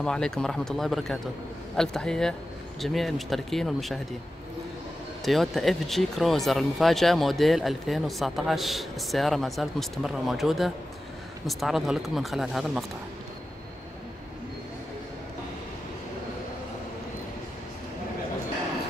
السلام عليكم ورحمة الله وبركاته. ألف تحية جميع المشتركين والمشاهدين. تويوتا FJ Cruiser المفاجأة موديل 2019 السيارة ما زالت مستمرة وموجودة. نستعرضها لكم من خلال هذا المقطع.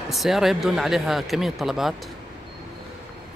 السيارة يبدو أن عليها كمية طلبات.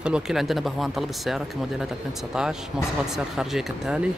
فالوكيل عندنا بهوان طلب السيارة كموديلات 2019 مواصفات السيارة الخارجية كالتالي.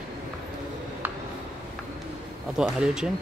أضواء هاليوجين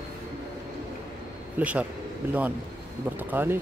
فليشر باللون البرتقالي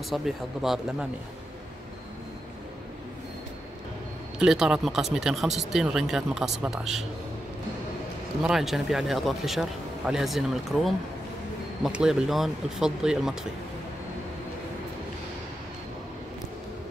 مصابيح الضباب الأمامية. الإطارات مقاس 265 والرنجات مقاس 17 المراعي الجانبية عليها أضواء فليشر عليها زينة من الكروم مطلية باللون الفضي المطفي.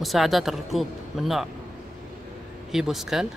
مساعدات الركوب من نوع هيبو سكال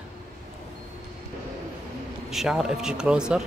شعار اف جي كروزر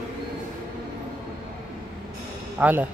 على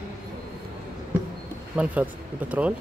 منفذ البترول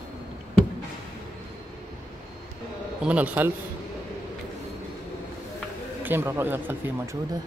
ومن الخلف كاميرا الرؤية الخلفية موجودة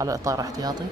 على إطار احتياطي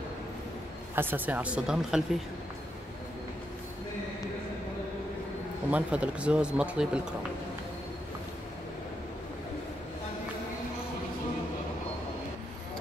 حساسين على الصدام الخلفي ومنفذ الكزوز مطلي بالكروم.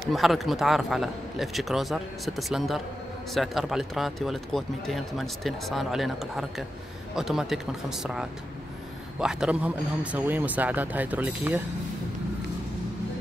المحرك المتعارف على ال FJ Cruiser 6 سلندر. سعة 4 لترات يولد قوة 268 حصان وعليه نقل حركة أوتوماتيك من خمس سرعات. وأحترمهم إنهم مسوين مساعدات هيدروليكية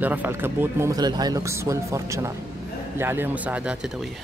لرفع الكبوت مو مثل ال Hilux وال Fortuner اللي عليهم مساعدات يدوية.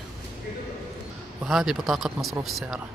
وهذه بطاقة مصروف السيارة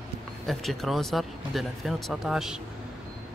FJ Cruiser موديل 2019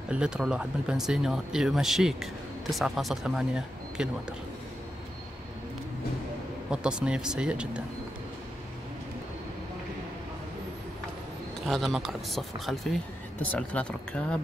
اللتر الواحد من البنزين يمشيك 9.8 كيلومتر. والتصنيف سيء جدا. هذا مقعد الصف الخلفي تسع لثلاث ركاب.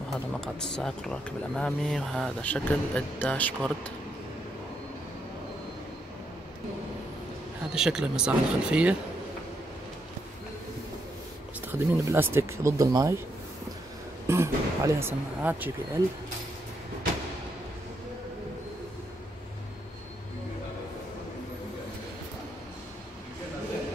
وهذا مقعد السائق الراكب الأمامي وهذا شكل الداشبورد. هذا شكل المساحة الخلفية. مستخدمين بلاستيك ضد الماي. عليها سماعات JBL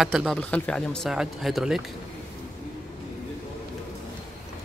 وحتى الباب الخلفي عليه مساعد هيدروليك.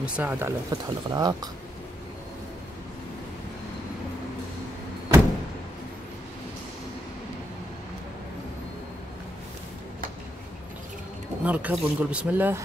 مساعد على الفتح والإغلاق نركب ونقول بسم الله.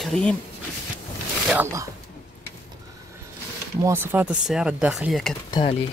كريم. يا الله. مواصفات السيارة الداخلية كالتالي.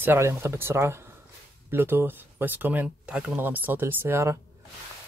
السيارة عليها مثبت سرعة Bluetooth voice command تحكم النظام الصوتي للسيارة.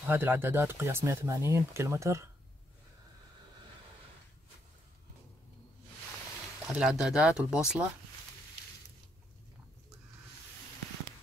وهذه العدادات قياس 180 كيلومتر. هذه العدادات والبوصلة.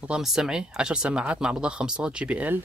نظام السمعي عشر سماعات مع مضخم صوت JBL.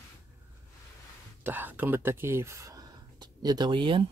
تحكم بالتكييف يدويا.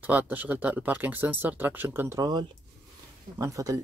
اطفاء تشغيل ال parking sensor traction control. منفذ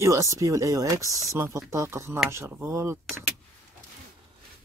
USB وال AUX منفذ طاقة 12 فولت.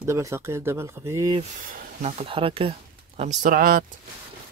دبل ثقيل دبل خفيف ناقل حركة خمس سرعات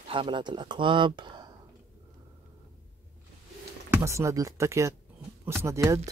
حاملات الأكواب. مسند للتكية مسند يد.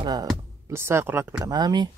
على للسائق والراكب الأمامي.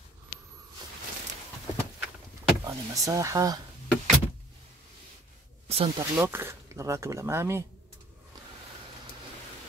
هذه مساحة. سنتر لوك للراكب الأمامي.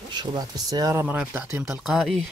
شو بعد في السيارة مرايب تحطيم تلقائي.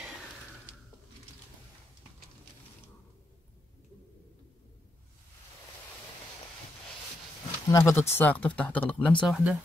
نافذة السائق تفتح تغلق بلمسة واحدة.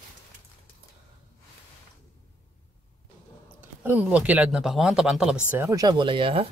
الوكيل عندنا بهوان طبعا طلب السيارة وجابوا لي إياها.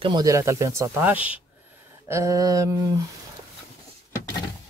كموديلات 2019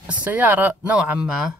السيارة نوعا ما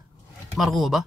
مرغوبة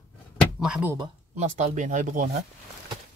محبوبة الناس طالبينها يبغونها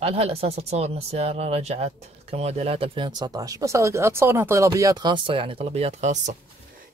على هالأساس أتصور إن السيارة رجعت كموديلات 2019 بس أتصور إنها طلبيات خاصة يعني طلبيات خاصة.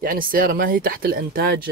يعني السيارة ما هي تحت الإنتاج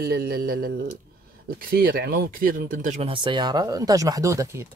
الكثير يعني مو كثير تنتج منها السيارة إنتاج محدود أكيد.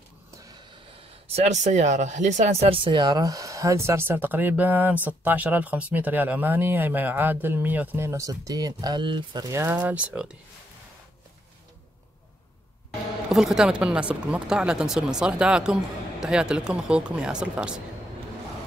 سعر السيارة يسأل عن سعر السيارة هذه سعر السيارة تقريبا 16500 ريال عماني أي ما يعادل 162 ألف ريال سعودي. وفي الختام أتمنى يعجبكم المقطع لا تنسون من صالح دعاءكم تحياتي لكم أخوكم ياسر الفارسي.